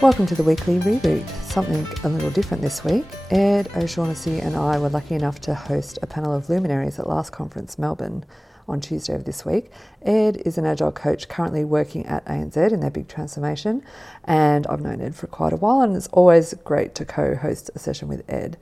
Welcome to the weekly reboot. Something a little different this week. Ed O'Shaughnessy and I were lucky enough to host a panel of luminaries at Last Conference Melbourne on Tuesday of this week. Ed is an agile coach currently working at ANZ in their big transformation, and I've known Ed for quite a while, and it's always great to co host a session with Ed.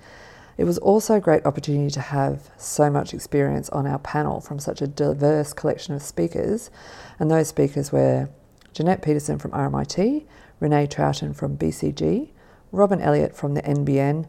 It was also a great opportunity to have so much experience on our panel from such a diverse collection of speakers, and those speakers were Jeanette Peterson from RMIT, Renee Troughton from BCG, Robyn Elliott from the NBN,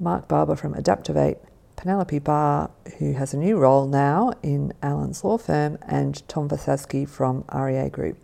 Mark Barber from Adaptovate, Penelope Barr, who has a new role now in Allen's law firm, and Tom Varsavsky from REA Group.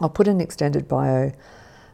I'll put an extended bio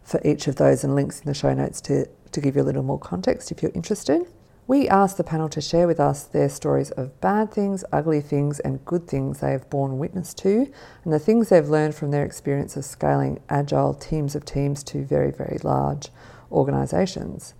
for each of those and links in the show notes to, to give you a little more context if you're interested. We asked the panel to share with us their stories of bad things, ugly things, and good things they have borne witness to, and the things they've learned from their experience of scaling agile teams of teams to very, very large organisations.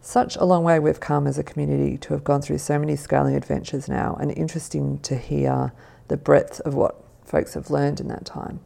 Such a long way we've come as a community to have gone through so many scaling adventures now, and interesting to hear the breadth of what folks have learned in that time.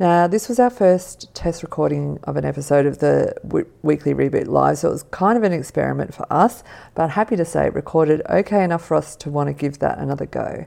Now, this was our first test recording of an episode of the w- weekly reboot live, so it was kind of an experiment for us, but happy to say it recorded okay enough for us to want to give that another go.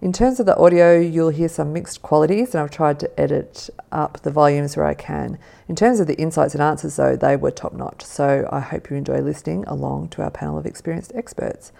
In terms of the audio, you'll hear some mixed qualities, and I've tried to edit up the volumes where I can. In terms of the insights and answers, though, they were top notch, so I hope you enjoy listening along to our panel of experienced experts.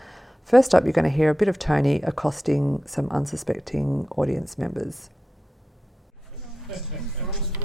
First up, you're going to hear a bit of Tony accosting some unsuspecting audience members.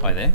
Hi there.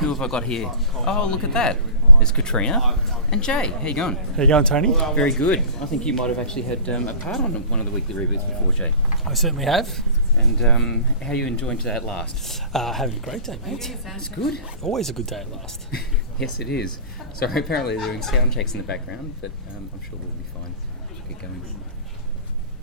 Who have I got here? Oh, look at that. There's Katrina and Jay. How you going? How you going, Tony? Very good. I think you might have actually had um, a part on one of the weekly reboots before, Jay. I certainly have. And um, how are you enjoying today at last? Uh, having a great day, mate. It's good. Always a good day at last. yes, it is. So apparently they're doing sound checks in the background, but um, I'm sure we'll be fine. Just get going.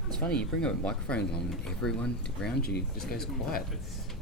It's funny, you bring a microphone along, everyone around you just goes quiet.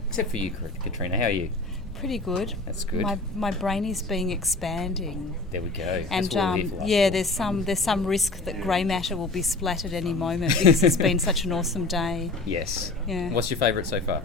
Except for you, Katrina. How are you? Pretty good. That's good. My, my brain is being expanding. There we go. And um, yeah, there's some there's some risk that grey matter will be splattered any moment because it's been such an awesome day. Yes. Yeah. What's your favourite so far?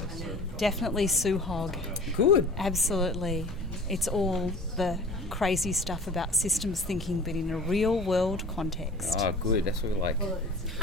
Definitely Sue Hogg. Good. Absolutely. It's all the crazy stuff about systems thinking, but in a real world context. Oh, good. That's what we like.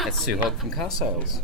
That's Sue Hogg from Car Sales.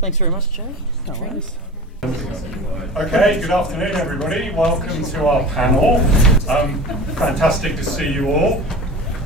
Thanks very much, Jay. No worries. Okay, good afternoon, everybody. Welcome to our panel. Um, fantastic to see you all.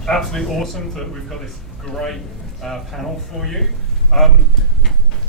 Absolutely awesome that we've got this great uh, panel for you. Um,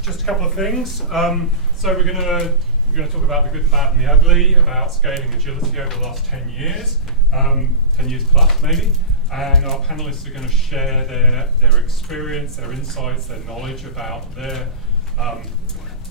just a couple of things. Um, so we're going to we're going to talk about the good, the bad, and the ugly about scaling agility over the last 10 years, um, 10 years plus maybe. And our panelists are going to share their, their experience, their insights, their knowledge about their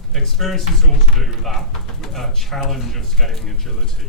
um, experiences all to do with that uh, challenge of scaling agility.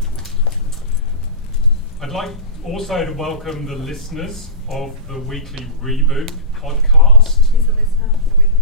I'd like also to welcome the listeners of the weekly Reboot podcast. He's a listener of the weekly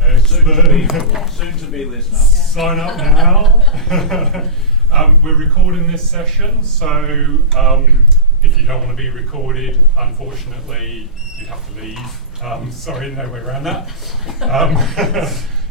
Excellent. Soon to be listener. Sign up now. um, we're recording this session, so um, if you don't want to be recorded, unfortunately, you'd have to leave. Um, sorry, no way around that.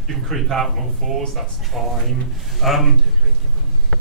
You can creep out on all fours, that's fine. Um,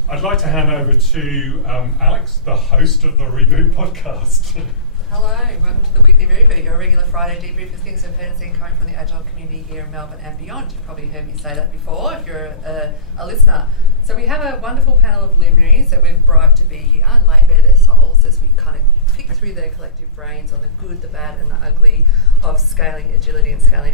I'd like to hand over to um, Alex, the host of the Reboot podcast. Hello, welcome to the Weekly Reboot, your regular Friday debrief with things and Penance coming from the Agile community here in Melbourne and beyond. You've probably heard me say that before if you're a, a, listener. So we have a wonderful panel of luminaries that we've bribed to be here and lay bare their souls as we kind of pick through their collective brains on the good, the bad and the ugly of scaling agility and scaling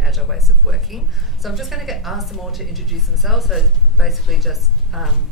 agile ways of working. So I'm just going to get ask them all to introduce themselves. So basically just um,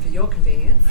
for your convenience,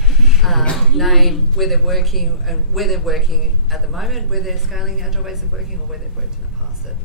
uh, name where they're working and where they're working at the moment, where they're scaling agile ways of working, or where they've worked in the past, that,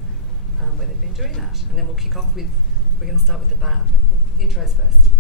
um, where they've been doing that. And then we'll kick off with, we're going to start with the bad. Intros first.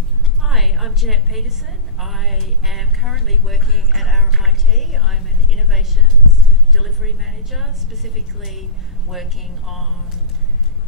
Hi, I'm Jeanette Peterson. I am currently working at RMIT. I'm an innovations delivery manager, specifically working on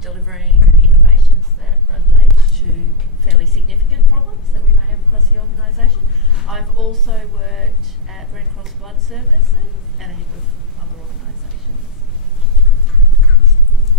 delivering innovations that relate to fairly significant problems that we may have across the organisation. I've also worked at Red Cross Blood Services and a heap of other organisations.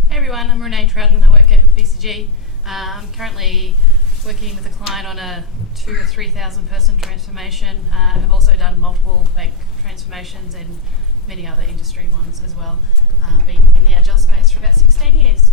Hey everyone, I'm Renee Troughton. I work at BCG. Uh, I'm currently working with a client on a two or three thousand person transformation. Uh, have also done multiple bank transformations and many other industry ones as well. Uh, been in the agile space for about 16 years.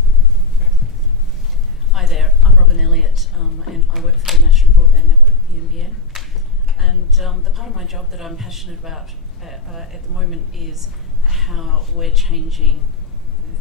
Hi there, I'm Robyn Elliott um, and I work for the National Broadband Network, the NBN. And um, the part of my job that I'm passionate about uh, uh, at the moment is how we're changing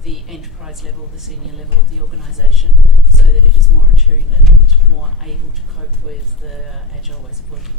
the enterprise level, the senior level of the organisation, so that it is more in tune and more able to cope with the agile ways of working.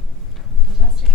Fantastic.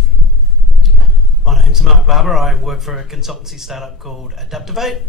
My name's Mark Barber. I work for a consultancy startup called Adaptovate.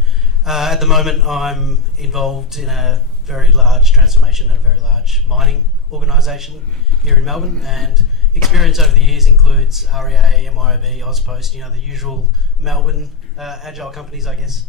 Uh, at the moment, I'm involved in a very large transformation at a very large mining organisation here in Melbourne, and experience over the years includes REA, MYOB, AusPost, you know, the usual Melbourne uh, agile companies, I guess.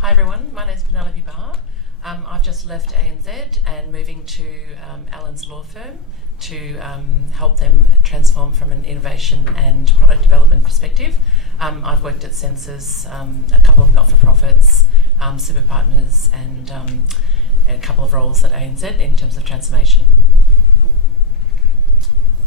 Hi everyone, my name is Penelope Barr. Um, I've just left ANZ and moving to um, Allen's law firm to um, help them transform from an innovation and product development perspective. Um, I've worked at Census, um, a couple of not-for-profits, um, super partners, and a couple of roles at ANZ in terms of transformation.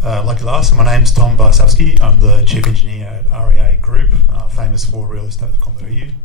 Uh, lucky last, my name's Tom Varsavsky. I'm the Chief Engineer at REA Group, uh, famous for realestate.com.au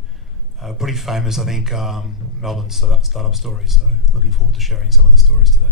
uh, pretty famous, I think, um, Melbourne startup, startup stories. So looking forward to sharing some of the stories today.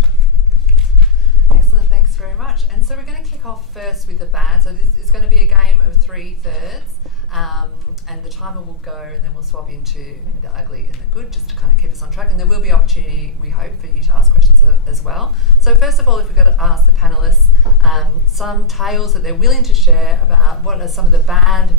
Excellent, thanks very much. And so we're going to kick off first with the bad. So this is going to be a game of three thirds, um, and the timer will go, and then we'll swap into the ugly and the good, just to kind of keep us on track. And there will be opportunity, we hope, for you to ask questions as well. So first of all, if we're going to ask the panelists um, some tales that they're willing to share about what are some of the bad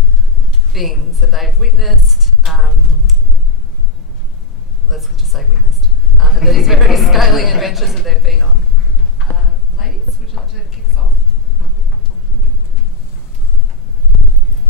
things that they've witnessed, um, let's just say witnessed, um, these very scaling adventures that they've been on. Uh, ladies, would you like to kick us off?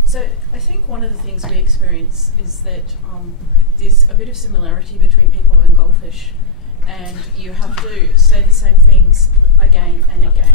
So I think one of the things we experience is that um, there's a bit of similarity between people and goldfish, and you have to say the same things again and again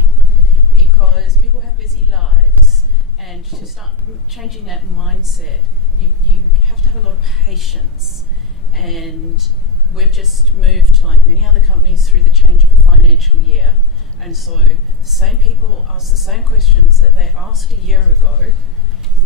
because people have busy lives and to start changing that mindset, you, you have to have a lot of patience. And we've just moved, like many other companies, through the change of a financial year. And so the same people ask the same questions that they asked a year ago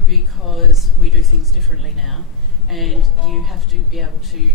because we do things differently now. And you have to be able to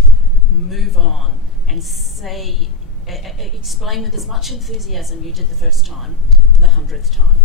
move on and say, explain with as much enthusiasm you did the first time, the hundredth time.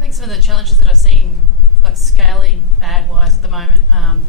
I think some of the challenges that I've seen, like scaling bad wise at the moment, um,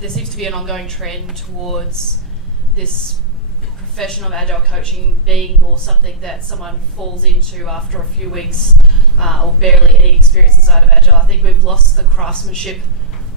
there seems to be an ongoing trend towards this profession of agile coaching being more something that someone falls into after a few weeks uh, or barely any experience inside of agile. I think we've lost the craftsmanship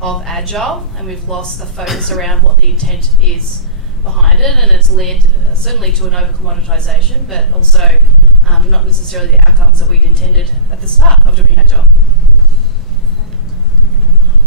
of agile and we've lost the focus around what the intent is behind it, and it's led uh, certainly to an over commoditization, but also um, not necessarily the outcomes that we'd intended at the start of doing our job.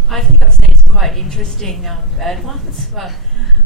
I think I've seen some quite interesting um, bad ones, but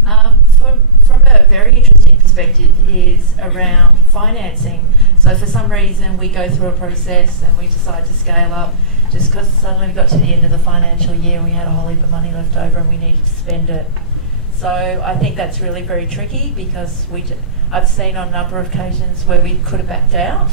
um, from, from a very interesting perspective is around financing. So for some reason we go through a process and we decide to scale up just because suddenly we got to the end of the financial year and we had a whole heap of money left over and we needed to spend it. So I think that's really very tricky because we I've seen on a number of occasions where we could have backed out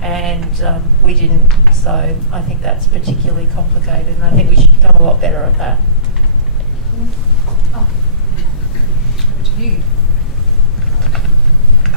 and um, we didn't. So I think that's particularly complicated, and I think we should become a lot better at that. Oh.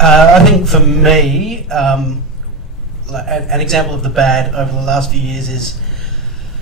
Uh, I think for me, um, an example of the bad over the last few years is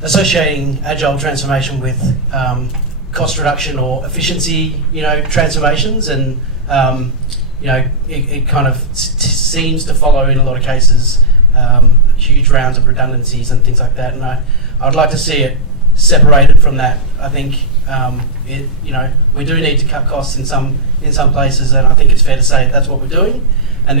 associating agile transformation with um, cost reduction or efficiency, you know, transformations, and um, you know, it, it kind of seems to follow in a lot of cases um, huge rounds of redundancies and things like that. And I, I'd like to see it separated from that. I think um, it, you know, we do need to cut costs in some in some places, and I think it's fair to say that's what we're doing. And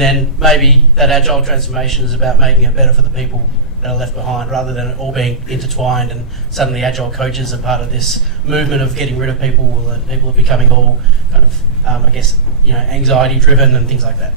then maybe that agile transformation is about making it better for the people that are left behind, rather than it all being intertwined. And suddenly, agile coaches are part of this movement of getting rid of people, and people are becoming all kind of um, I guess, you know, anxiety driven and things like that?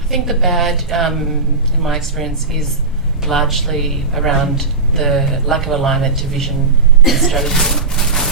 I think the bad, um, in my experience, is largely around the lack of alignment to vision and strategy.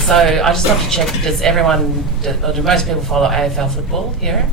So I just want to check, does everyone, or do most people follow AFL football here?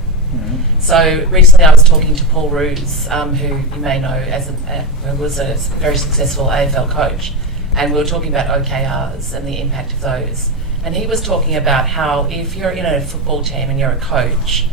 So recently I was talking to Paul Roos, um, who you may know as a, uh, was a very successful AFL coach, and we were talking about OKRs and the impact of those. And he was talking about how if you're in a football team and you're a coach,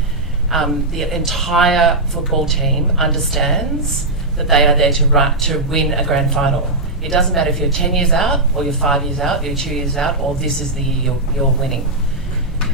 um, the entire football team understands that they are there to run, to win a grand final. It doesn't matter if you're 10 years out or you're five years out, you're two years out, or this is the year you're, you're winning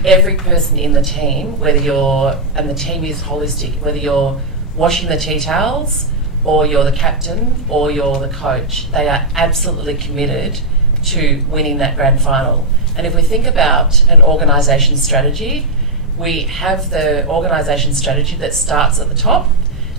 every person in the team, whether you're, and the team is holistic, whether you're washing the tea towels or you're the captain or you're the coach, they are absolutely committed to winning that grand final. And if we think about an organisation strategy, we have the organisation strategy that starts at the top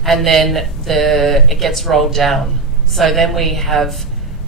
and then the, it gets rolled down. So then we have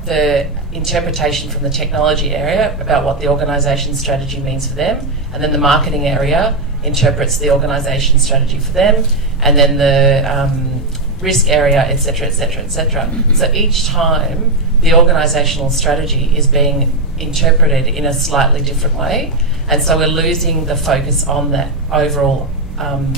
the interpretation from the technology area about what the organisation strategy means for them, and then the marketing area interprets the organisation strategy for them, and then the um, risk area, etc., etc., etc. So each time the organisational strategy is being interpreted in a slightly different way, and so we're losing the focus on that overall. Um,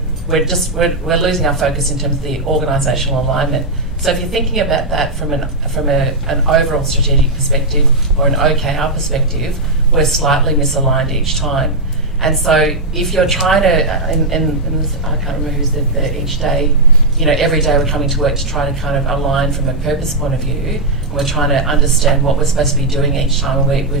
we're just we're, we're losing our focus in terms of the organisational alignment. So if you're thinking about that from an from a, an overall strategic perspective or an OKR perspective, we're slightly misaligned each time. And so if you're trying to, and, and, and this, I can't remember who's the, the each day, you know, every day we're coming to work to try to kind of align from a purpose point of view, and we're trying to understand what we're supposed to be doing each time, and we, we're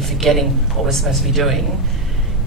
forgetting what we're supposed to be doing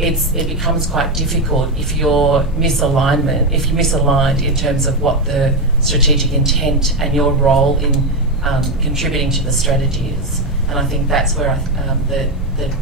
it's, it becomes quite difficult if you're misalignment, if you're misaligned in terms of what the strategic intent and your role in um, contributing to the strategy is. And I think that's where I, um, the, the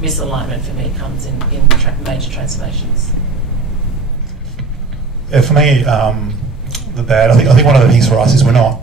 misalignment for me comes in, in tra- major transformations. Yeah, for me, um, the bad. I think I think one of the things for us is we're not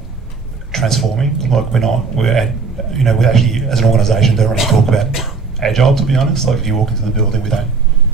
transforming. Like we're not. We're you know we actually as an organisation don't really talk about agile. To be honest, like if you walk into the building, we don't.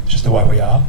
It's just the way we are.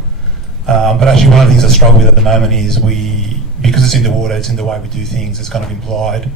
Um, but actually, one of the things I struggle with at the moment is we because it's in the water, it's in the way we do things. It's kind of implied.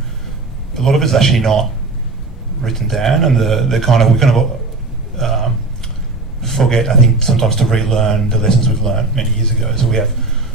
A lot of it's actually not written down, and the the kind of we kind of um, forget. I think sometimes to relearn the lessons we've learned many years ago. So we have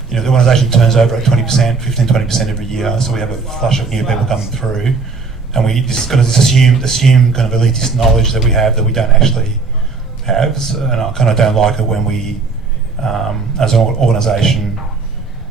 you know, the organisation turns over at 20%, 15, 20% every year, so we have a flush of new people coming through, and we just kind of assume, assume kind of elitist knowledge that we have that we don't actually and I kind of don't like it when we, um, as an organisation,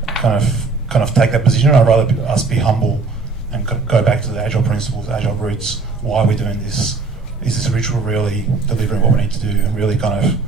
kind of kind of take that position. I'd rather us be humble and go, back to the agile principles, agile roots. Why we're we doing this? Is this ritual really delivering what we need to do, and really kind of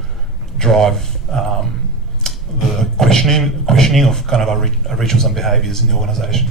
drive? Um, the questioning questioning of kind of our, our rituals and behaviours in the organisation.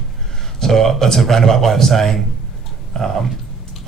So uh, that's a roundabout way of saying um,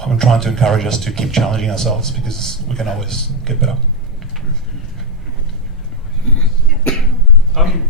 I'm trying to encourage us to keep challenging ourselves because we can always get better. Um,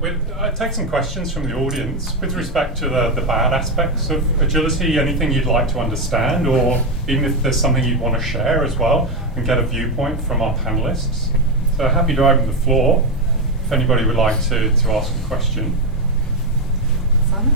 with, I take some questions from the audience with respect to the, the bad aspects of agility. Anything you'd like to understand, or even if there's something you'd want to share as well, and get a viewpoint from our panelists. So happy to open the floor if anybody would like to, to ask a question. Simon?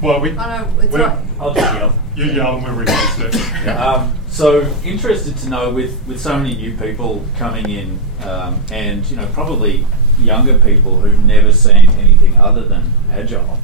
Well, we. Oh, no, it's we're- not. I'll just yell. You yell and we'll replace it. Um, so interested to know with, with so many new people coming in, um, and you know probably younger people who've never seen anything other than agile.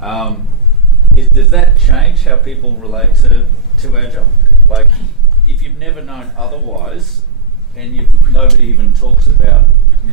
Um, is, does that change how people relate to, to agile? Like, if you've never known otherwise, and you, nobody even talks about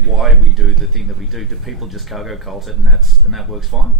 why we do the thing that we do, do people just cargo cult it and that's and that works fine?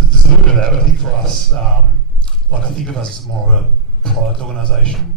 There's a little bit of that, I think for us, um, like I think of us as more of a product organisation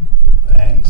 and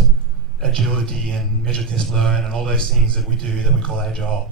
agility and measure, test, learn, and all those things that we do that we call agile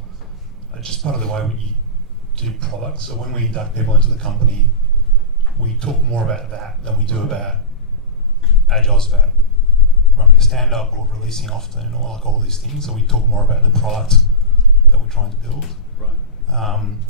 are just part of the way we do products. So when we induct people into the company, we talk more about that than we do about agile's about running a stand up or releasing often or like all these things. So we talk more about the product that we're trying to build. Right. Um,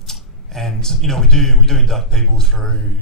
and you know we do we do induct people through.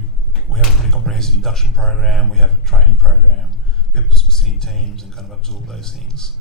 We have a pretty comprehensive induction program. We have a training program. People sit in teams and kind of absorb those things.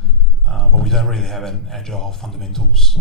Uh, but we don't really have an agile fundamentals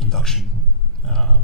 induction. Uh,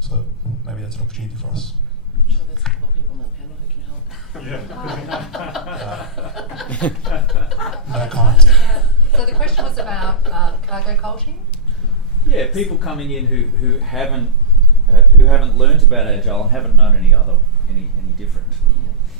so maybe that's an opportunity for us. I'm sure there's a couple of people on the panel who can help. No comment. So So the question was about um, cargo culting. Yeah, people coming in who, who haven't uh, who haven't learnt about agile and haven't known any other any any different.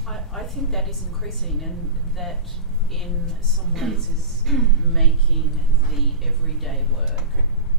I, I think that is increasing, and that in some ways is making the everyday work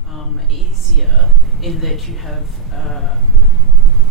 um, easier in that you have uh,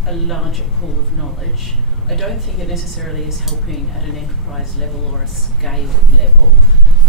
a larger pool of knowledge. I don't think it necessarily is helping at an enterprise level or a scale level.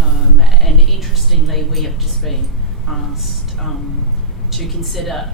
Um, and interestingly, we have just been asked um, to consider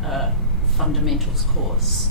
fundamentals course,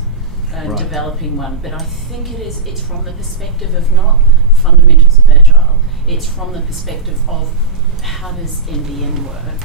uh, Right. developing one. But I think it is it's from the perspective of not fundamentals of agile. It's from the perspective of how does NBN work,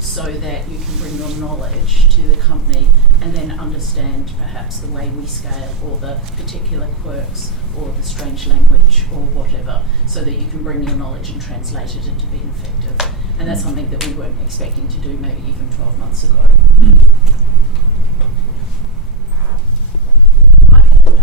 so that you can bring your knowledge to the company and then understand perhaps the way we scale or the particular quirks or the strange language or whatever, so that you can bring your knowledge and translate it into being effective. And that's something that we weren't expecting to do maybe even 12 months ago.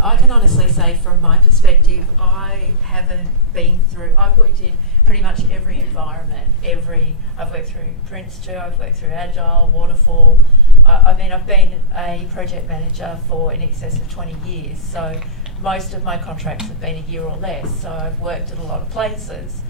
I can, honestly say from my perspective, I haven't been through, I've worked in pretty much every environment, every, I've worked through Prince 2, I've worked through Agile, Waterfall. I I mean, I've been a project manager for in excess of 20 years, so most of my contracts have been a year or less, so I've worked at a lot of places.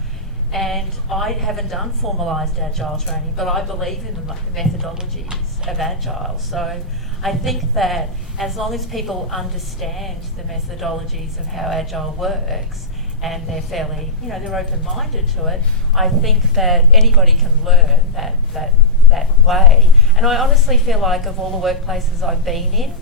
And I haven't done formalised agile training, but I believe in the methodologies of agile. So I think that as long as people understand the methodologies of how agile works and they're fairly, you know, they're open minded to it, I think that anybody can learn that, that, that way. And I honestly feel like of all the workplaces I've been in,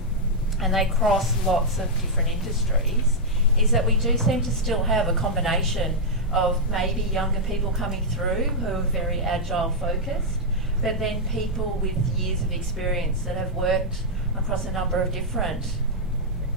and they cross lots of different industries, is that we do seem to still have a combination of maybe younger people coming through who are very agile focused, but then people with years of experience that have worked across a number of different,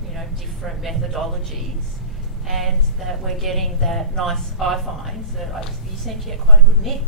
you know, different methodologies, and that we're getting that nice. I find that I, you seem to get quite a good mix.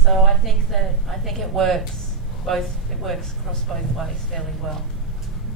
So I think that I think it works both. It works across both ways fairly well.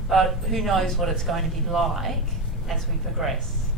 But who knows what it's going to be like as we progress.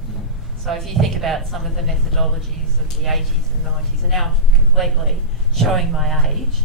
So if you think about some of the methodologies of the 80s and 90s, and now completely showing my age,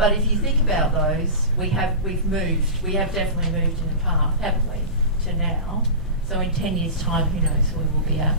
but if you think about those, we have we've moved. We have definitely moved in the past, haven't we, to now. So in 10 years' time, who knows where we'll be at.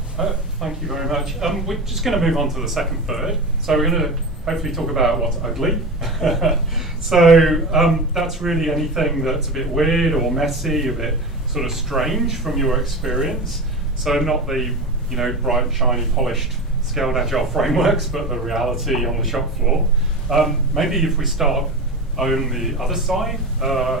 Uh, Thank you very much. Um, We're just going to move on to the second third. So we're going to hopefully talk about what's ugly. So um, that's really anything that's a bit weird or messy, a bit sort of strange from your experience. So not the, you know, bright, shiny, polished, scaled agile frameworks, but the reality on the shop floor. Um, Maybe if we start on the other side uh,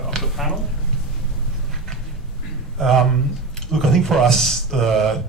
of the panel. Um, look, I think for us, the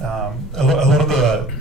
um, a, lo- a lot of the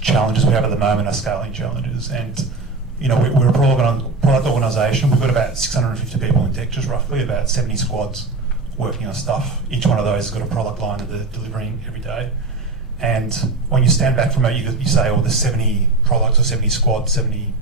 challenges we have at the moment are scaling challenges, and you know we, we're a product, product organisation. We've got about 650 people in tech, just roughly about 70 squads working on stuff. Each one of those has got a product line that they're delivering every day. And when you stand back from it, you, you say, "Oh, there's 70 products or 70 squads, 70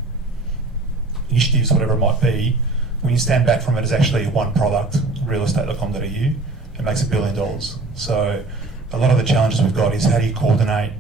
initiatives, whatever it might be." When you stand back from it, it's actually one product, realestate.com.au. It makes a billion dollars. So a lot of the challenges we've got is how do you coordinate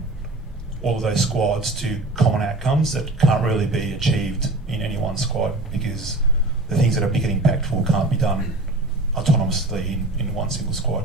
all of those squads to common outcomes that can't really be achieved in any one squad because the things that are big and impactful can't be done autonomously in, in one single squad.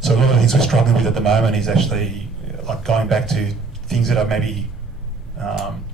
So a lot of the things we're struggling with at the moment is actually like going back to things that are maybe um,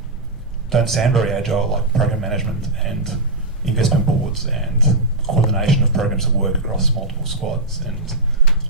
don't sound very agile, like program management and investment boards and coordination of programs of work across multiple squads and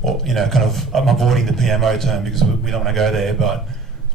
or you know kind of I'm avoiding the PMO term because we, don't want to go there, but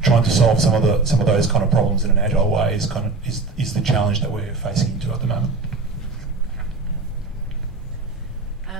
trying to solve some of the some of those kind of problems in an agile way is kind of is, is the challenge that we're facing into at the moment.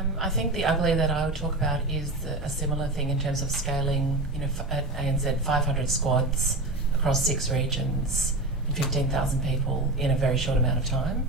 Um, I think the ugly that I would talk about is a similar thing in terms of scaling. You know, at ANZ, 500 squads across six regions and 15,000 people in a very short amount of time.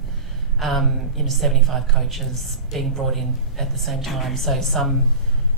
Um, you know, 75 coaches being brought in at the same time. So some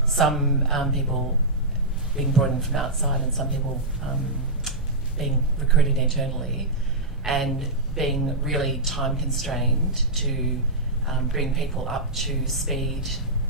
some um, people being brought in from outside and some people um, being recruited internally, and being really time constrained to um, bring people up to speed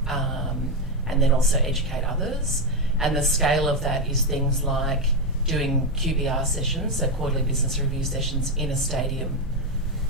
um, and then also educate others. And the scale of that is things like doing QBR sessions, so quarterly business review sessions, in a stadium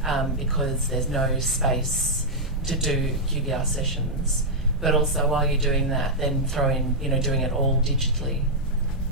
um, because there's no space to do QBR sessions. But also, while you're doing that, then throw in, you know, doing it all digitally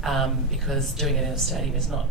um, because doing it in a stadium is not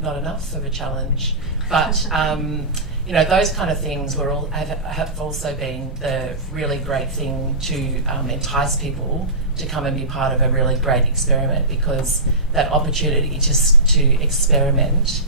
not enough of a challenge. But um, you know, those kind of things were all have, have also been the really great thing to um, entice people to come and be part of a really great experiment because that opportunity just to experiment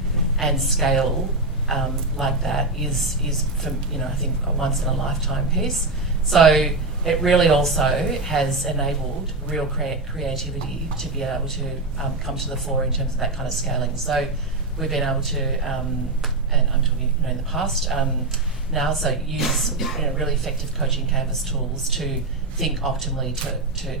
and scale um, like that is is for, you know I think a once in a lifetime piece. So it really also has enabled real crea- creativity to be able to um, come to the fore in terms of that kind of scaling. So we've been able to, um, and I'm talking you know in the past um, now, so use you know, really effective coaching canvas tools to think optimally, to, to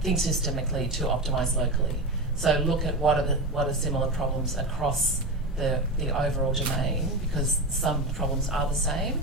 think systemically, to optimize locally. So look at what are the what are similar problems across the, the overall domain because some problems are the same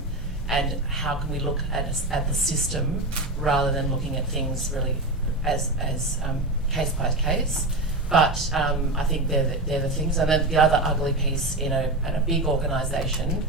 and how can we look at, at the system rather than looking at things really as, as um, case by case. But um, I think they're the, they're the things. And then the other ugly piece in a, in a big organisation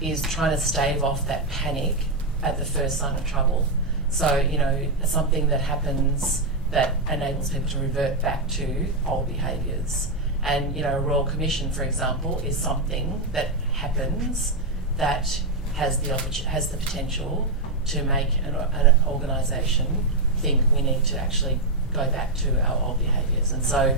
is trying to stave off that panic at the first sign of trouble. So, you know, something that happens that enables people to revert back to old behaviours. And, you know, a Royal Commission, for example, is something that happens that has the has the potential to make an, an organisation think we need to actually go back to our old behaviours, and so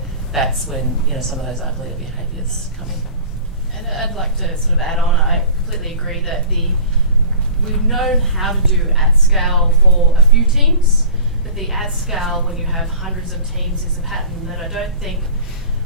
that's when you know some of those uglier behaviours come in. And I'd like to sort of add on. I completely agree that the we've known how to do at scale for a few teams, but the at scale when you have hundreds of teams is a pattern that I don't think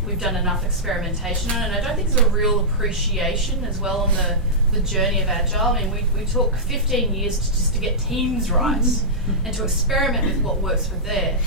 we've done enough experimentation on, and I don't think there's a real appreciation as well on the the journey of agile. I mean, we, we took 15 years to, just to get teams right and to experiment with what works with there.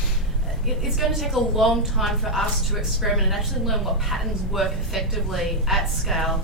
It, it's going to take a long time for us to experiment and actually learn what patterns work effectively at scale.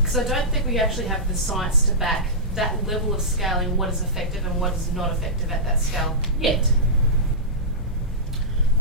Because I don't think we actually have the science to back that level of scaling, what is effective and what is not effective at that scale yet.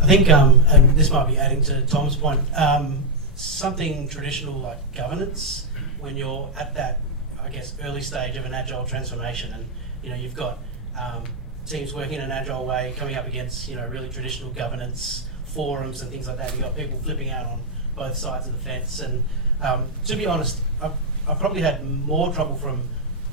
I think, um, and this might be adding to Tom's point, um, something traditional like governance, when you're at that I guess, early stage of an agile transformation. And you know, you've got um, teams working in an agile way, coming up against you know really traditional governance forums and things like that. You've got people flipping out on both sides of the fence. And um, to be honest, I've, I've, probably had more trouble from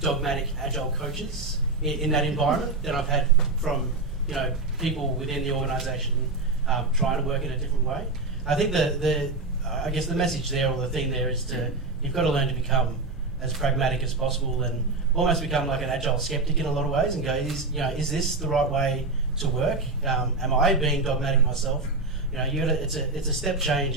dogmatic agile coaches in, in, that environment than I've had from you know people within the organisation um, trying to work in a different way. I think the the I guess the message there or the thing there is to you've got to learn to become as pragmatic as possible and almost become like an agile skeptic in a lot of ways and go, is, you know, is this the right way to work? Um, am I being dogmatic myself? You know, you gotta, it's, a, it's a step change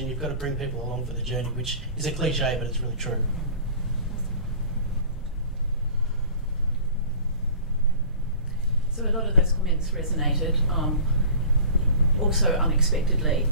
and you've got to bring people along for the journey, which is a cliche, but it's really true. So a lot of those comments resonated. Um, also, unexpectedly,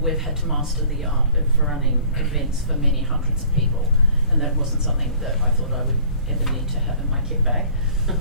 we've had to master the art of running events for many hundreds of people and that wasn't something that I thought I would ever need to have in my kit bag.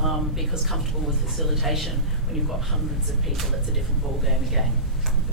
Um, because comfortable with facilitation, when you've got hundreds of people, it's a different ball game again.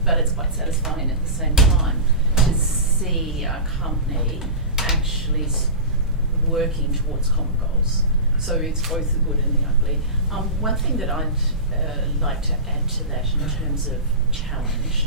But it's quite satisfying at the same time to see a company actually working towards common goals. So it's both the good and the ugly. Um, one thing that I'd uh, like to add to that in terms of challenge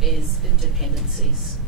is dependencies.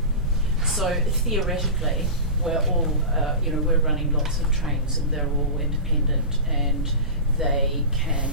So theoretically, we're all, uh, you know, we're running lots of trains and they're all independent and they can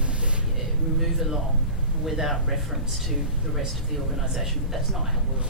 uh, move along without reference to the rest of the organisation. But that's not our world.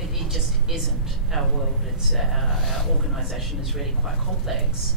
It, it just isn't our world. It's uh, our, our organisation is really quite complex,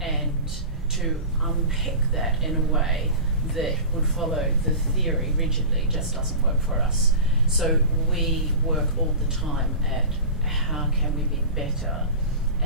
and to unpick that in a way that would follow the theory rigidly just doesn't work for us. So we work all the time at how can we be better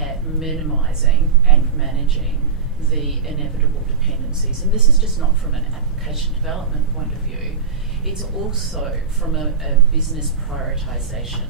at minimising and managing the inevitable dependencies. And this is just not from an application development point of view, it's also from a, a business prioritisation.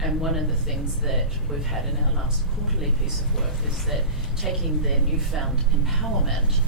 And one of the things that we've had in our last quarterly piece of work is that taking their newfound empowerment,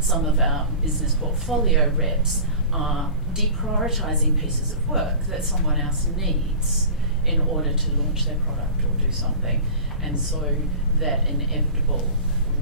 some of our business portfolio reps are deprioritising pieces of work that someone else needs in order to launch their product or do something. And so that inevitable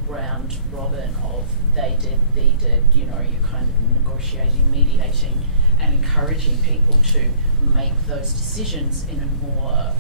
round robin of they did, they did, you know, you're kind of negotiating, mediating, and encouraging people to make those decisions in a more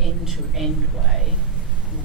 end to end way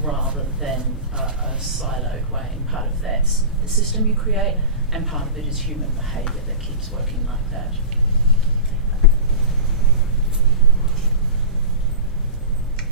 rather than a, a siloed way. And part of that's the system you create, and part of it is human behaviour that keeps working like that.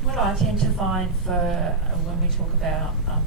What I tend to find for uh, when we talk about um,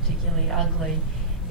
particularly ugly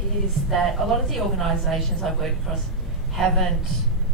is that a lot of the organisations I work across haven't,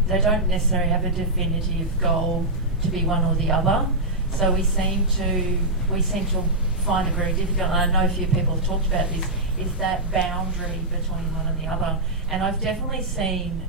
they don't necessarily have a definitive goal to be one or the other. So we seem to, we seem to find it very difficult, and I know a few people have talked about this, is that boundary between one and the other. And I've definitely seen,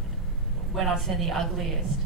when I've seen the ugliest,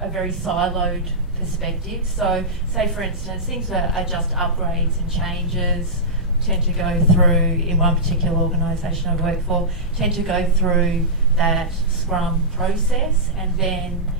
a very siloed perspective. So, say for instance, things are, are just upgrades and changes tend to go through, in one particular organisation I work for, tend to go through that Scrum process and then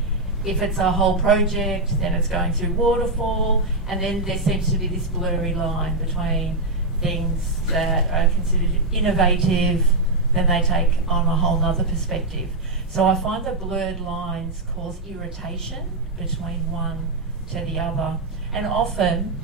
if it's a whole project, then it's going through waterfall, and then there seems to be this blurry line between things that are considered innovative, then they take on a whole other perspective. So I find the blurred lines cause irritation between one to the other, and often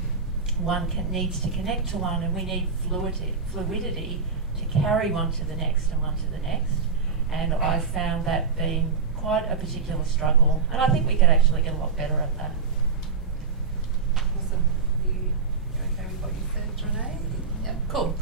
one can, needs to connect to one, and we need fluidity, fluidity to carry one to the next and one to the next. And I found that being quite a particular struggle, and I think we could actually get a lot better at that. Awesome. You, you okay with what you said, Renee? Cool.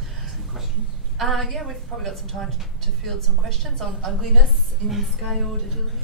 Uh, yeah, we've probably got some time to, to field some questions on ugliness in scaled agility.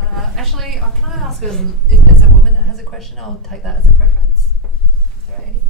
Uh, actually, uh, can I ask um, if there's a woman that has a question? I'll take that as a preference. Is there any?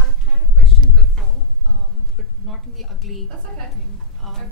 I've had a question before, um, but not in the ugly That's okay. thing. Um.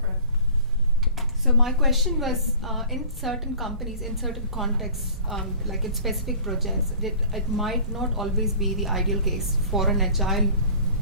So my question was, uh, in certain companies, in certain contexts, um, like in specific projects, it, it might not always be the ideal case for an agile,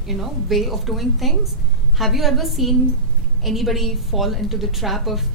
you know, way of doing things. Have you ever seen anybody fall into the trap of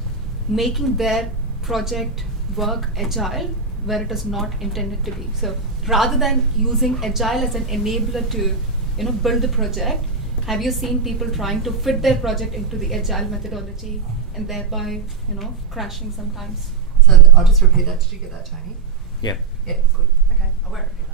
making their project work agile where it is not intended to be? So rather than using agile as an enabler to, you know, build the project, have you seen people trying to fit their project into the agile methodology and thereby, you know, crashing sometimes? So I'll just repeat that. Did you get that, Tony? Yeah. Yeah, good. Okay, I won't repeat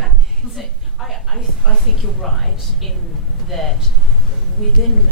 that. So I, I, I think you're right in that within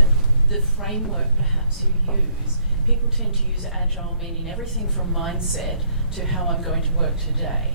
the framework perhaps you use, people tend to use agile meaning everything from mindset to how I'm going to work today.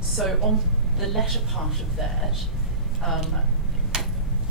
So on the latter part of that, um,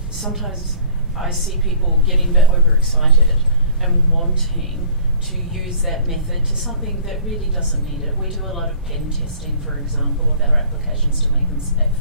sometimes I see people getting a bit overexcited and wanting to use that method to something that really doesn't need it. We do a lot of pen testing, for example, of our applications to make them safe.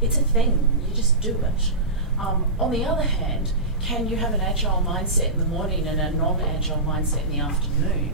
It's a thing, you just do it. Um, on the other hand, can you have an agile mindset in the morning and a non agile mindset in the afternoon?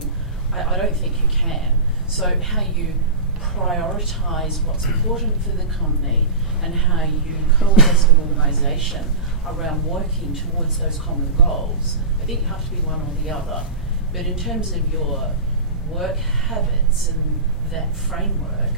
I, I don't think you can. So, how you prioritise what's important for the company and how you coalesce an organisation around working towards those common goals, I think you have to be one or the other. But in terms of your work habits and that framework,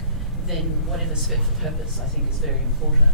then whatever's fit for purpose, I think, is very important.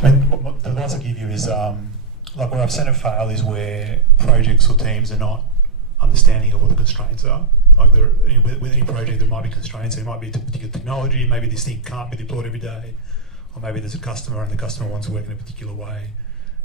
And what, the advice I give you is, um, like where I've seen it fail is where projects or teams are not understanding of what the constraints are. Like there, with, with any project, there might be constraints. There might be particular technology. Maybe this thing can't be deployed every day, or maybe there's a customer and the customer wants to work in a particular way.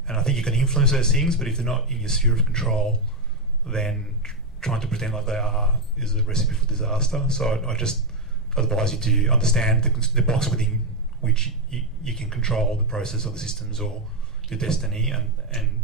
And I think you can influence those things, but if they're not in your sphere of control, then trying to pretend like they are is a recipe for disaster. So I, I just advise you to understand the, the box within which you, you can control the process or the systems or your destiny and, and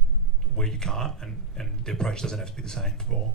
where you can't and, and the approach doesn't have to be the same for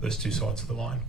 those two sides of the line.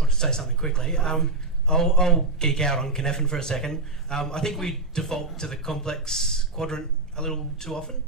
I'll just say something quickly. Um, I'll, I'll geek out on Cynefin for a second. Um, I think we default to the complex quadrant a little too often.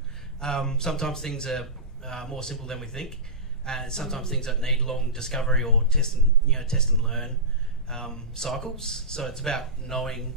Um, sometimes things are uh, more simple than we think, and sometimes things don't need long discovery or test and you know test and learn um, cycles. So it's about knowing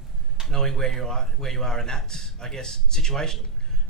knowing where you are where you are in that I guess situation.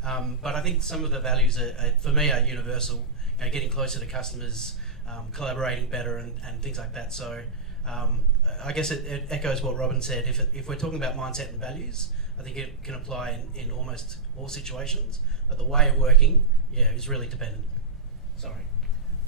Um, but I think some of the values are, are, for me are universal. You know, getting closer to customers, um, collaborating better, and, and things like that. So Um, I guess it, it, echoes what Robyn said. If, it, if we're talking about mindset and values, I think it can apply in, in almost all situations. But the way of working, yeah, is really dependent. Sorry.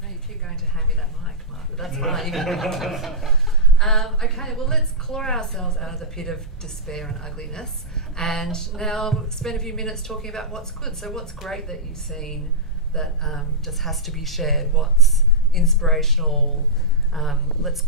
No, you keep going to hand me that mic, Mark, but that's fine. You can um, okay, well, let's claw ourselves out of the pit of despair and ugliness and now spend a few minutes talking about what's good. So, what's great that you've seen that um, just has to be shared? What's inspirational? Um, let's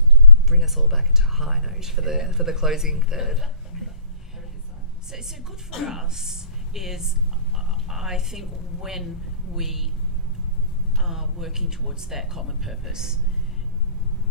bring us all back into high note for the, for the closing third. So, so good for us is, I think, when we are working towards that common purpose.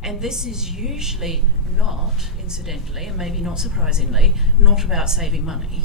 And this is usually not, incidentally, and maybe not surprisingly, not about saving money.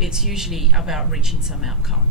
It's usually about reaching some outcome.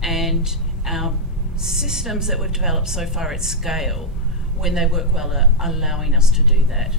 And our systems that we've developed so far at scale, when they work well, are allowing us to do that.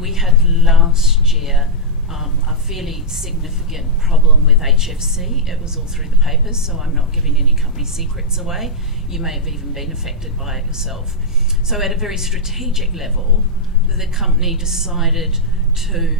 We had last year um, a fairly significant problem with HFC. It was all through the papers, so I'm not giving any company secrets away. You may have even been affected by it yourself. So, at a very strategic level, the company decided to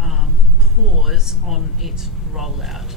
um, pause on its rollout.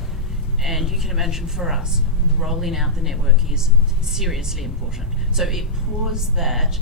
And you can imagine for us, rolling out the network is seriously important. So, it paused that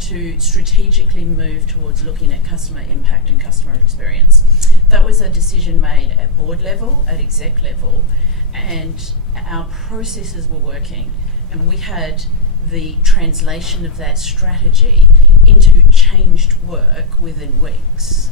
to strategically move towards looking at customer impact and customer experience. That was a decision made at board level, at exec level, and our processes were working. And we had the translation of that strategy into changed work within weeks.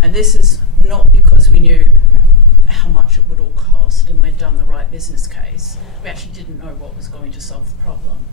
And this is not because we knew how much it would all cost and we'd done the right business case. We actually didn't know what was going to solve the problem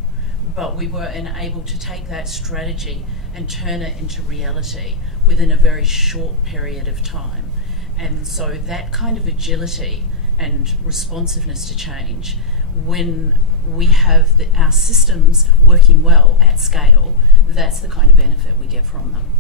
but we were able to take that strategy and turn it into reality within a very short period of time. And so that kind of agility and responsiveness to change, when we have the, our systems working well at scale, that's the kind of benefit we get from them.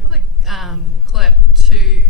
Probably um, collect two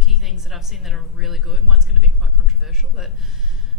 key things that I've seen that are really good. One's going to be quite controversial, but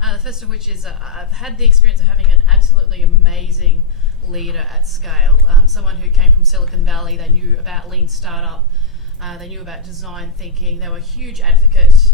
uh, the first of which is uh, I've had the experience of having an absolutely amazing leader at scale. Um, someone who came from Silicon Valley, they knew about lean startup, uh, they knew about design thinking, they were a huge advocate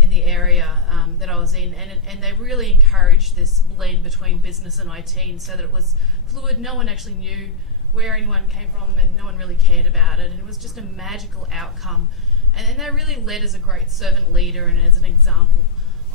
in the area um, that I was in, and, and they really encouraged this blend between business and IT, and so that it was fluid. No one actually knew where anyone came from, and no one really cared about it, and it was just a magical outcome. And, and they really led as a great servant leader and as an example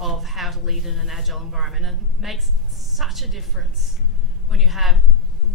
of how to lead in an agile environment and makes such a difference when you have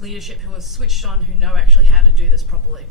leadership who are switched on who know actually how to do this properly.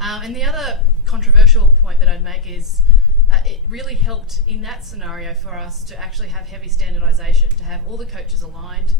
Um, and the other controversial point that I'd make is uh, it really helped in that scenario for us to actually have heavy standardization, to have all the coaches aligned,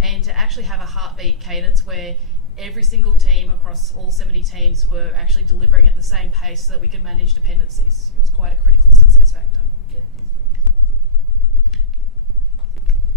and to actually have a heartbeat cadence where every single team across all 70 teams were actually delivering at the same pace so that we could manage dependencies. It was quite a critical success factor.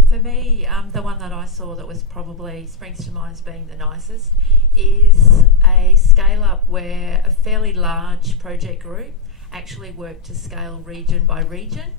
For me, um, the one that I saw that was probably springs to mind as being the nicest is a scale up where a fairly large project group actually worked to scale region by region.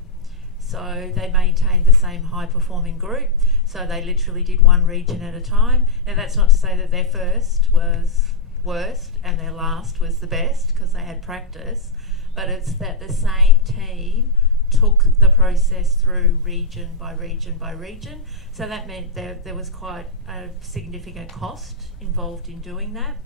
So they maintained the same high performing group. So they literally did one region at a time. Now, that's not to say that their first was worst and their last was the best because they had practice, but it's that the same team took the process through region by region by region. So that meant there, there was quite a significant cost involved in doing that.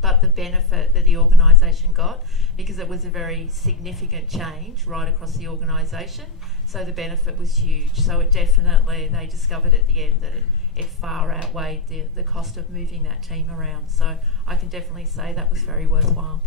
But the benefit that the organisation got, because it was a very significant change right across the organisation, so the benefit was huge. So it definitely, they discovered at the end that it, it far outweighed the, the cost of moving that team around. So I can definitely say that was very worthwhile.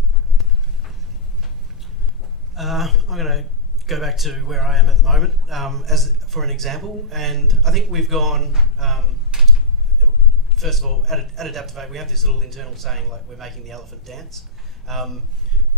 Uh, I'm going to go back to where I am at the moment um, as for an example, and I think we've gone. Um, first of all, at, at Adaptovate, we have this little internal saying like we're making the elephant dance. Um,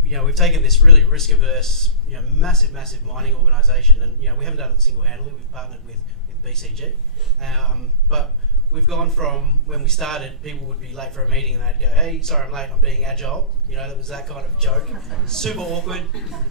you know, we've taken this really risk-averse, you know, massive, massive mining organisation, and you know, we haven't done it single-handedly. We've partnered with with BCG, um, but we've gone from when we started, people would be late for a meeting and they'd go, "Hey, sorry, I'm late. I'm being agile." You know, that was that kind of joke. Super awkward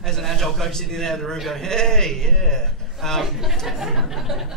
as an agile coach sitting there in the room going, "Hey, yeah." Um,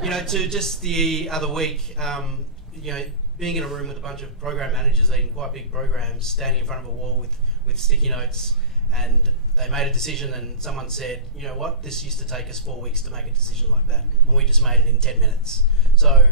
you know, to just the other week, um, you know, being in a room with a bunch of program managers leading quite big programs, standing in front of a wall with, with sticky notes, and they made a decision, and someone said, you know what, this used to take us four weeks to make a decision like that, and we just made it in 10 minutes. So,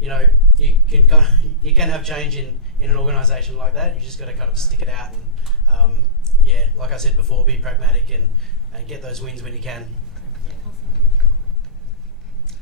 you know, you can kind of, you can have change in, in an organisation like that. You just got to kind of stick it out and, um, yeah, like I said before, be pragmatic and, and get those wins when you can.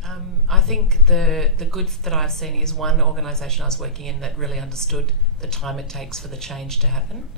Um, I think the the good that I've seen is one organisation I was working in that really understood the time it takes for the change to happen,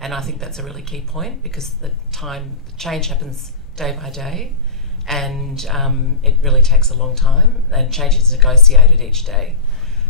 and I think that's a really key point because the time the change happens day by day, and um, it really takes a long time, and change is negotiated each day.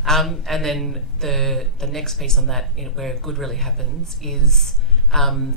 Um, and then the the next piece on that, you know, where good really happens, is um,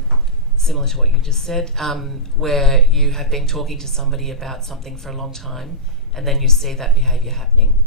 similar to what you just said, um, where you have been talking to somebody about something for a long time and then you see that behaviour happening.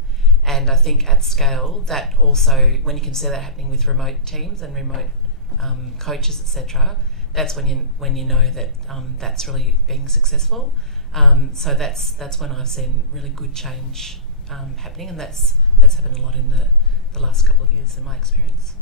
And I think at scale, that also, when you can see that happening with remote teams and remote um, coaches, etc., that's when you when you know that um, that's really being successful. Um, so that's that's when I've seen really good change um, happening, and that's that's happened a lot in the, the last couple of years in my experience.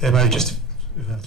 Yeah, maybe just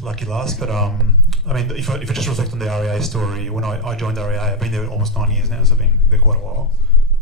lucky last, but um, I mean, if I, if I just reflect on the REA story, when I, I joined REA, I've been there almost nine years now, so I've been there quite a while.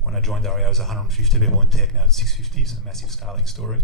When I joined REA, I was 150 people in tech, now it's 650, so a massive scaling story.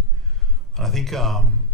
And I think, um,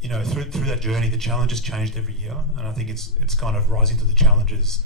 you know, through, through that journey, the challenges changed every year, and I think it's it's kind of rising to the challenges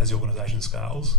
as the organisation scales.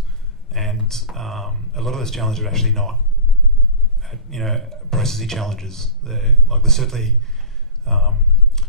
And um, a lot of those challenges are actually not, you know, processy challenges. They're like they're certainly um,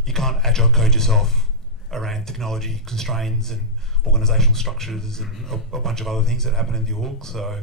you can't agile code yourself around technology constraints and organizational structures and a, a, bunch of other things that happen in the org. So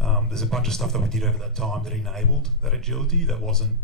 um, there's a bunch of stuff that we did over that time that enabled that agility that wasn't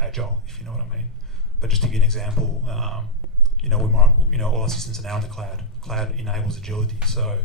agile, if you know what I mean. But just to give you an example, um, you know, we might, you know, all our systems are now in the cloud. Cloud enables agility, so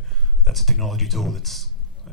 that's a technology tool that's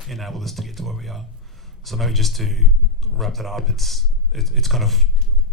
enabled us to get to where we are. So maybe just to wrap that up, it's it, it's kind of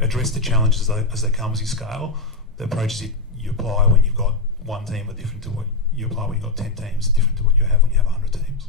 address the challenges as they, as they come as you scale. The approaches you, you apply when you've got one team are different to what you apply when you've got 10 teams, different to what you have when you have 100 teams.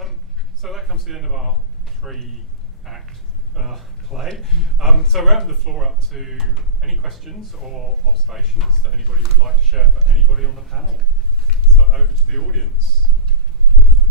Um, so that comes to the end of our three act uh, play. Um, so we're open the floor up to any questions or observations that anybody would like to share for anybody on the panel. So over to the audience.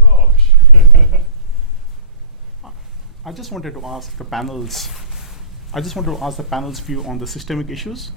Raj. I just wanted to ask the panels. I just wanted to ask the panel's view on the systemic issues.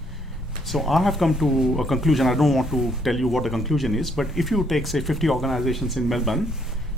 So I have come to a conclusion. I don't want to tell you what the conclusion is, but if you take say 50 organizations in Melbourne,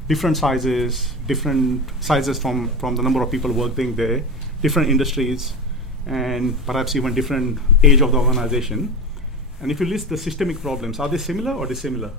different sizes, different sizes from from the number of people working there, different industries, and perhaps even different age of the organization. And if you list the systemic problems, are they similar or dissimilar?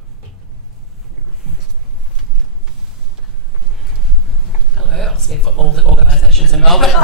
Hello, I'll speak for all the organisations in Melbourne.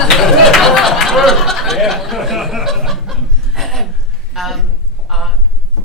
um, uh,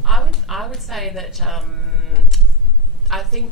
I would I would say that um, I think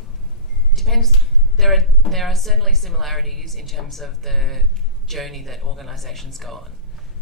depends. There are there are certainly similarities in terms of the journey that organisations go on.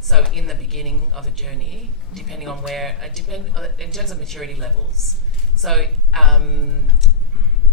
So in the beginning of a journey, depending on where, uh, depend uh, in terms of maturity levels. So um,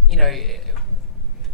you know,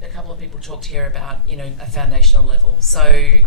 a couple of people talked here about you know a foundational level. So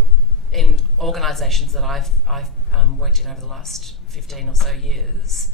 in organisations that I've I've um, worked in over the last fifteen or so years,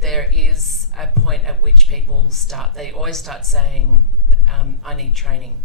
there is a point at which people start. They always start saying, um, "I need training,"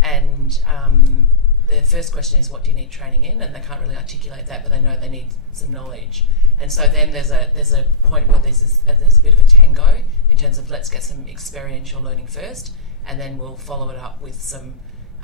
and um, the first question is, "What do you need training in?" And they can't really articulate that, but they know they need some knowledge. And so then there's a there's a point where there's this, there's a bit of a tango in terms of let's get some experiential learning first, and then we'll follow it up with some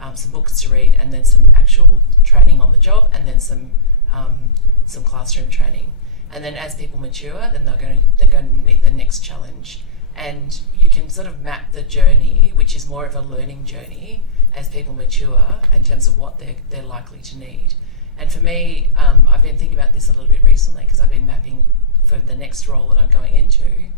um, some books to read, and then some actual training on the job, and then some um, some classroom training. And then as people mature, then they're going to they're going to meet the next challenge, and you can sort of map the journey, which is more of a learning journey, as people mature in terms of what they're they're likely to need. And for me, um, I've been thinking about this a little bit recently because I've been mapping for the next role that I'm going into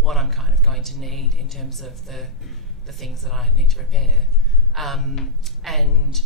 what I'm kind of going to need in terms of the the things that I need to prepare. Um, and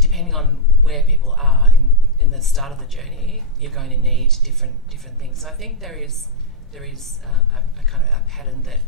depending on where people are in, in the start of the journey, you're going to need different different things. So I think there is there is uh, a, a, kind of a pattern that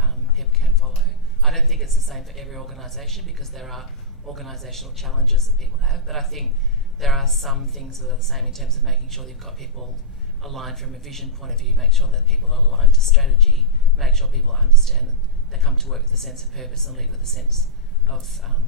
um, people can follow. I don't think it's the same for every organisation because there are organisational challenges that people have. But I think there are some things that are the same in terms of making sure you've got people aligned from a vision point of view, make sure that people are aligned to strategy, make sure people understand that they come to work with a sense of purpose and leave with a sense of, um,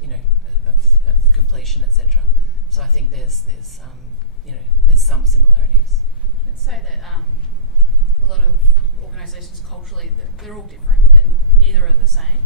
you know, of, of completion, etc. So I think there's there's um, you know there's some similarities. I'd say that um, a lot of organisations culturally they're, they're all different. and neither are the same.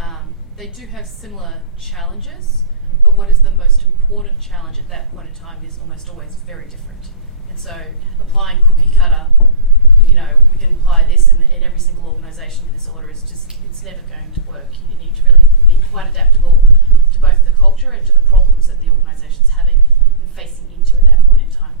Um, they do have similar challenges, but what is the most important challenge at that point in time is almost always very different. And so applying cookie cutter, you know, we can apply this in, in every single organisation in this order is just it's never going to work. You need to really be quite adaptable to both the culture and to the problems that the organisation's having and facing into at that point in time.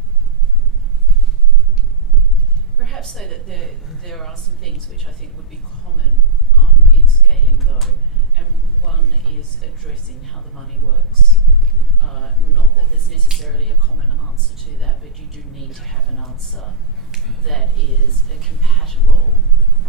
Perhaps say that there, there are some things which I think would be common um, in scaling though, and one is addressing how the money works. Uh, not that there's necessarily a common answer to that, but you do need to have an answer that is compatible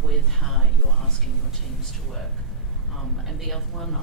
with how you're asking your teams to work. Um, and the other one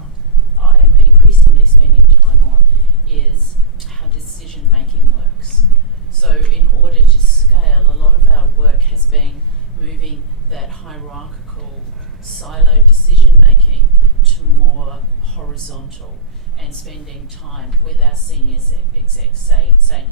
I'm increasingly spending time on is how decision making works. So, in order to scale, a lot of our work has been moving that hierarchical, siloed decision making to more horizontal and spending time with our senior execs say, saying,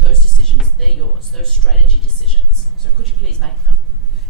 those decisions, they're yours, those strategy decisions. So could you please make them?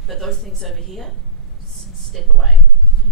But those things over here, step away.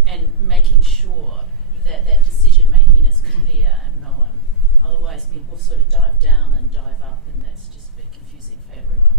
And making sure that that decision making is clear and known. Otherwise, people sort of dive down and dive up, and that's just a bit confusing for everyone.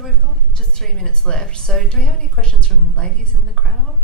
So we've got just three minutes left. So do we have any questions from ladies in the crowd?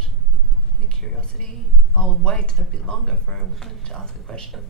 Any curiosity? I'll wait a bit longer for a woman to ask a question.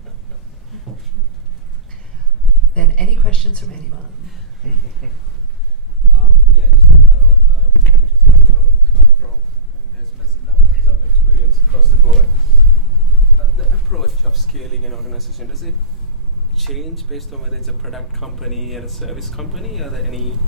Then any questions from anyone? Um, yeah, just just to know uh, from there's massive numbers of experience across the board. Uh, the approach of scaling an organization does it change based on whether it's a product company and a service company? Are there any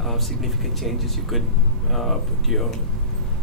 uh, significant changes you could uh, put your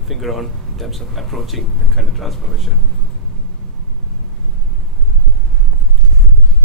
finger on in terms of approaching that kind of transformation?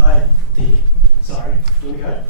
I think. Sorry, do we go?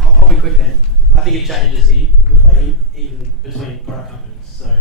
I'll, I'll be quick then. I think it changes e- like, even between product companies. So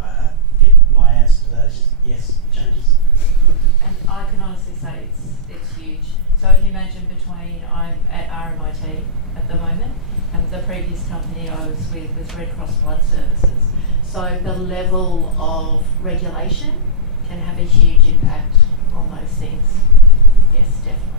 I, I think my answer to that is just yes, it changes. And I can honestly say it's it's huge. So if you imagine between I'm at RMIT at the moment, and the previous company I was with was Red Cross Blood Services. So the level of regulation can have a huge impact on those things. Yes, definitely.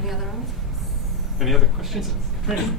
Any other answers? Any other questions? Katrina?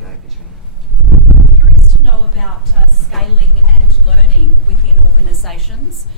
Go, Katrina. Curious to know about uh, scaling and learning within organisations.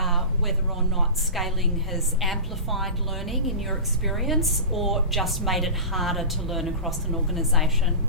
Uh, whether or not scaling has amplified learning in your experience or just made it harder to learn across an organisation.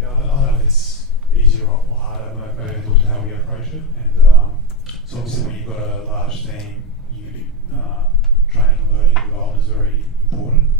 Yeah, I I don't know if it's easier or harder, maybe look at how we approach it. And um, so obviously when you've got a large team, you, uh, training, learning, development is very important.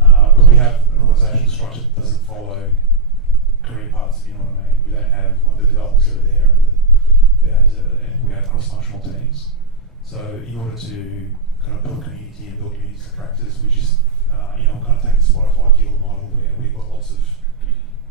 Uh, but we have an organisation structure that doesn't follow career paths, you know what I mean? We don't have like the developers are there and the BAs that there. We have cross-functional teams. So in order to kind of build community and build communities of practice, we just, uh, you know, kind of take the Spotify guild model where we've got lots of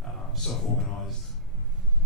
um, self-organised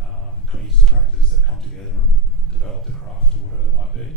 um, communities of practice that come together and develop the craft or whatever it might be.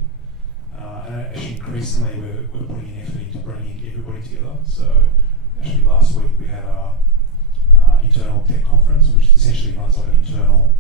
Uh, and actually, increasingly, we're, we're putting in effort into bringing everybody together. So, actually, last week we had our uh, internal tech conference, which essentially runs like an internal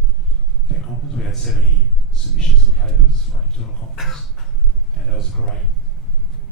tech conference. We had 70 submissions for papers for an internal conference, and that was a great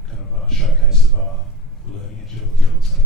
kind of uh, showcase of our learning agility, I would say.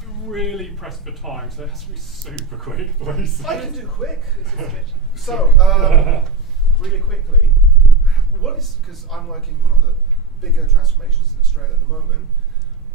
We're really pressed for time, so it has to be super quick, please. I can do quick. So, um, really quickly, what is because I'm working one of the bigger transformations in Australia at the moment.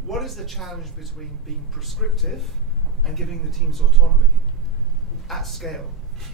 What is the challenge between being prescriptive and giving the teams autonomy at scale?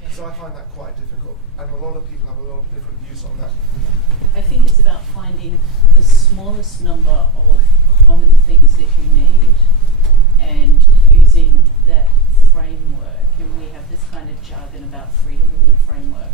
So I find that quite difficult, and a lot of people have a lot of different views on that. I think it's about finding the smallest number of common things that you need and using that framework, and we have this kind of jargon about freedom within a framework.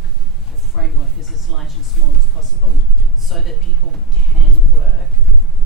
The framework is as light and small as possible so that people can work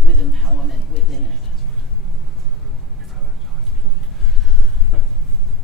with empowerment within it.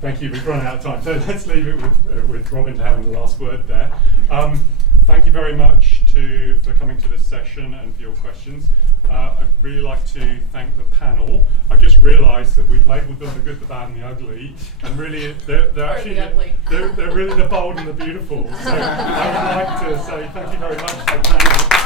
Thank you. We've run out of time, so let's leave it with, uh, with Robyn having the last word there. Um, thank you very much to, for coming to this session and for your questions. Uh, I'd really like to thank the panel. I just realised that we've labelled them the good, the bad, and the ugly, and really they're, they're actually the. They're, they're really the bold and the beautiful. So I would like to say thank you very much to the panel.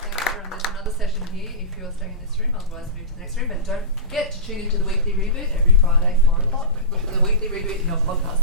Thanks everyone. There's another session here if you're staying in this room, otherwise move to the next room. And don't forget to tune into the weekly reboot every Friday, 4 o'clock. The weekly reboot in your podcast.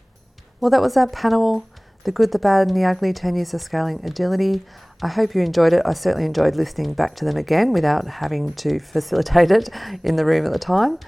Well, that was our panel The Good, the Bad, and the Ugly 10 Years of Scaling Agility. I hope you enjoyed it. I certainly enjoyed listening back to them again without having to facilitate it in the room at the time.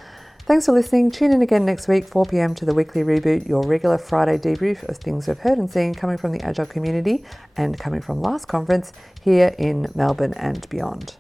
Thanks for listening. Tune in again next week, 4 pm, to the weekly reboot, your regular Friday debrief of things we've heard and seen coming from the Agile community and coming from last conference here in Melbourne and beyond.